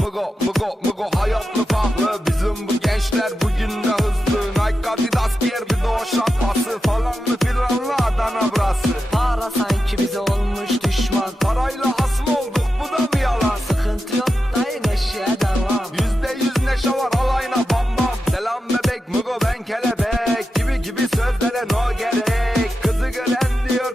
Mugo mugo mugo hayatlı farklı. Bizim bu gençler bugün ne hızlı. Nike Adidas giyer bir de o şapkası Falanlı filanlı Adana burası. Para sanki bize olmuş düşman. Parayla hasım olduk bu da mı yalan? Sıkıntı yok dayı neşeye devam. Yüzde yüz neşe var alayına bam bam. Selam bebek mugo ben kelebek. Gibi gibi sözlere no gerek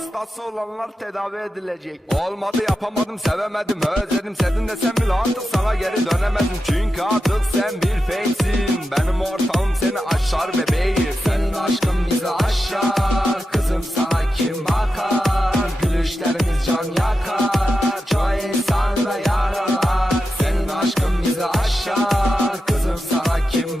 Hastası olanlar tedavi edilecek. Olmadı yapamadım sevemedim özledim. Sevdim desem bile artık sana geri dönemedim. Çünkü artık sen bir fakesin. Benim ortağım seni aşar bebeğim. Senin aşkın bizi aşar. Kızım sana kim bakar? Gülüşlerimiz can yakar. Çoğu insan da yaralar. Senin aşkın bizi aşar. Kızım sana kim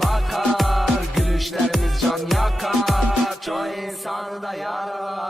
bakar? Gülüşlerimiz can yakar. Çoğu insanı da yaralar. Bu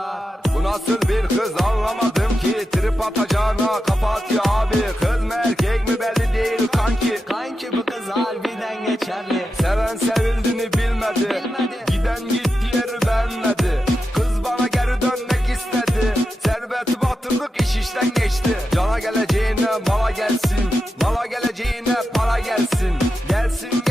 nasıl bir kız anlamadım ki. Trip atacağına kapat ya abi. Kız mı erkek mi belli değil kanki. Kanki bu kız harbiden geçerli. Seven sevildiğini bilmedi. Bilmedi. Giden gitti yeri beğenmedi. Kız bana geri dönmek istedi. Serveti batırdık iş işten geçti. Cana geleceğine mala gelsin. Mala geleceğine para Gelsin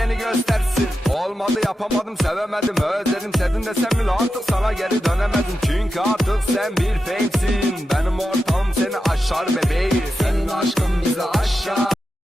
sevmeyeni göstersin. Olmadı yapamadım sevemedim Özledim. Sevdim desem bile artık sana geri dönemedim. Çünkü artık sen bir famesin Benim ortağım seni aşar bebeğim. Senin aşkın bizi aşar